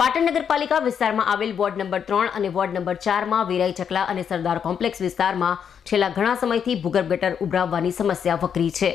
પાટણ નગરપાલિકા વિસ્તારમાં આવેલ વોર્ડ નંબર ત્રણ અને વોર્ડ નંબર ચારમાં વેરાઈ ચકલા અને સરદાર કોમ્પ્લેક્સ વિસ્તારમાં છેલ્લા ઘણા સમયથી ભૂગર્ભ ગટર ઉભરાવવાની સમસ્યા વકરી છે.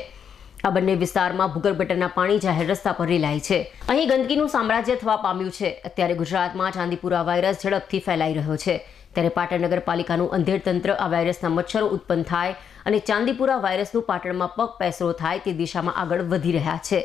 આ બંને વિસ્તારમાં ભૂગર્ભ ગટરના પાણી જાહેર રસ્તા પર રેલાય છે. અહીં ગંદકીનું સામ્રાજ્ય થવા પામ્યું છે. અત્યારે ગુજરાતમાં ચાંદીપુરા વાયરસ ઝડપથી ફેલાઈ રહ્યો છે. ત્યારે પાટણ નગરપાલિકાનું અંધેર તંત્ર આ વાયરસના મચ્છરો ઉત્પન્ન થાય અને ચાંદીપુરા વાયરસનું પાટણમાં પગ પેસરો થાય તે દિશામાં આગળ વધી રહ્યા છે.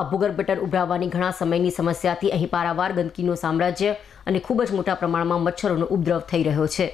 આ ભૂગર્ભ ગટર ઉભરાવવાની ઘણા સમયની સમસ્યાથી અહીં પારાવાર ગંદકીનું સામ્રાજ્ય અને ખૂબ જ મોટા પ્રમાણમાં મચ્છરોનો ઉપદ્રવ થઈ રહ્યો છે.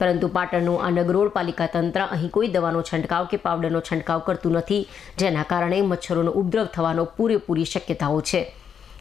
પરંતુ પાટણનું આ નગરોળ પાલિકા તંત્ર અહીં કોઈ દવાનો છંટકાવ કે પાવડરનો છંટકાવ કરતું નથી, જેના કારણે મચ્છરોનો ઉપદ્રવ થવાનો પૂરેપૂરી શક્યતાઓ છે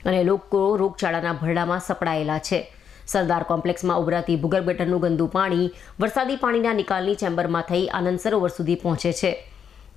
અને લોકો રોગચાળાના ભરડામાં સપડાયેલા છે. સરદાર કોમ્પ્લેક્સમાં ઉભરાતી ભૂગર્ભ ગટરનું ગંદુ પાણી વરસાદી પાણીના નિકાલની ચેમ્બરમાં થઈ આનંદ સરોવર સુધી પહોંચે છે.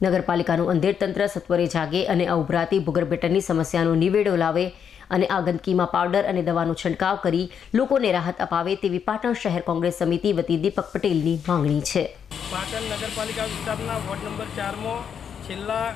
નગરપાલિકાનું અંધેર તંત્ર સત્વરે જાગે અને આ ઉભરાતી ભૂગર્ભ ગટરની સમસ્યાનો નિવેડો લાવે અને આ ગંદકીમાં પાવડર અને દવાનો છંટકાવ કરી લોકોને રાહત અપાવે તેવી પાટણ શહેર કોંગ્રેસ સમિતિ વતી દીપક પટેલની માંગણી છે. પાટણ નગરપાલિકા વિસ્તારના વોર્ડ નંબર ચારમાં છેલ્લા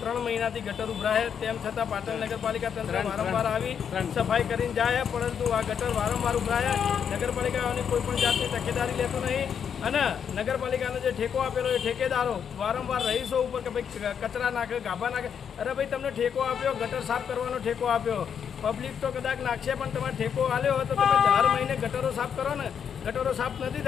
ત્રણ મહિનાથી ગટર ઉભરાય તેમ છતાં પાટણ નગરપાલિકા તંત્ર વારંવાર આવી સફાઈ કરીને જાય પરંતુ આ ગટર વારંવાર ઉભરાય નગરપાલિકાઓની કોઈ પણ જાતની તકેદારી લેતું નહીં અને નગરપાલિકાનો જે ઠેકો આપેલો એ ઠેકેદારો વારંવાર રહીશો ઉપર કે ભાઈ કચરા નાખે ગાભા નાખે. અરે ભાઈ તમને ઠેકો આપ્યો ગટર સાફ કરવાનો ઠેકો આપ્યો. પબ્લિક તો કદાચ નાખશે પણ તમારે ઠેકો આલ્યો હોય તો તમે દર મહિને ગટરો સાફ કરો ને. ગટરો સાફ નથી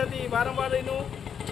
થતી. વારંવાર એનું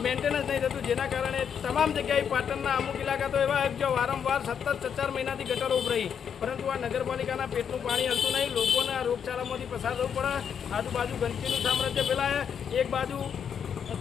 મેન્ટેનન્સ નહીં થતું, જેના કારણે તમામ જગ્યાએ પાટણના અમુક ઇલાકા તો એવા જો વારંવાર સતત ચાર મહિનાથી ગટરો ઉભરાઈ પરંતુ આ નગરપાલિકાના પેટનું પાણી હલતું નહીં, લોકોને આ રોગચાળામાંથી પસાર થવું પડે. આજુબાજુ ગંદકીનું સામ્રાજ્ય ફેલાય. એક બાજુ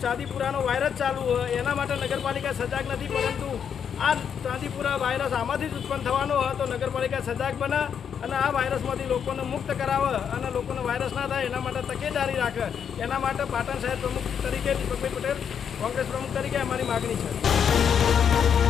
ચાંદીપુરાનો વાયરસ ચાલુ હોય, એના માટે નગરપાલિકા સજાગ નથી, પરંતુ આ ચાંદીપુરા વાયરસ આમાંથી જ ઉત્પન્ન થવાનો હોય, તો નગરપાલિકા સજાગ બને અને આ વાયરસમાંથી લોકોને મુક્ત કરાવે અને લોકોને વાયરસ ના થાય, એના માટે તકેદારી રાખે. એના માટે પાટણ શહેર પ્રમુખ તરીકે દીપકભાઈ પટેલ, કોંગ્રેસ પ્રમુખ તરીકે અમારી માગણી છે.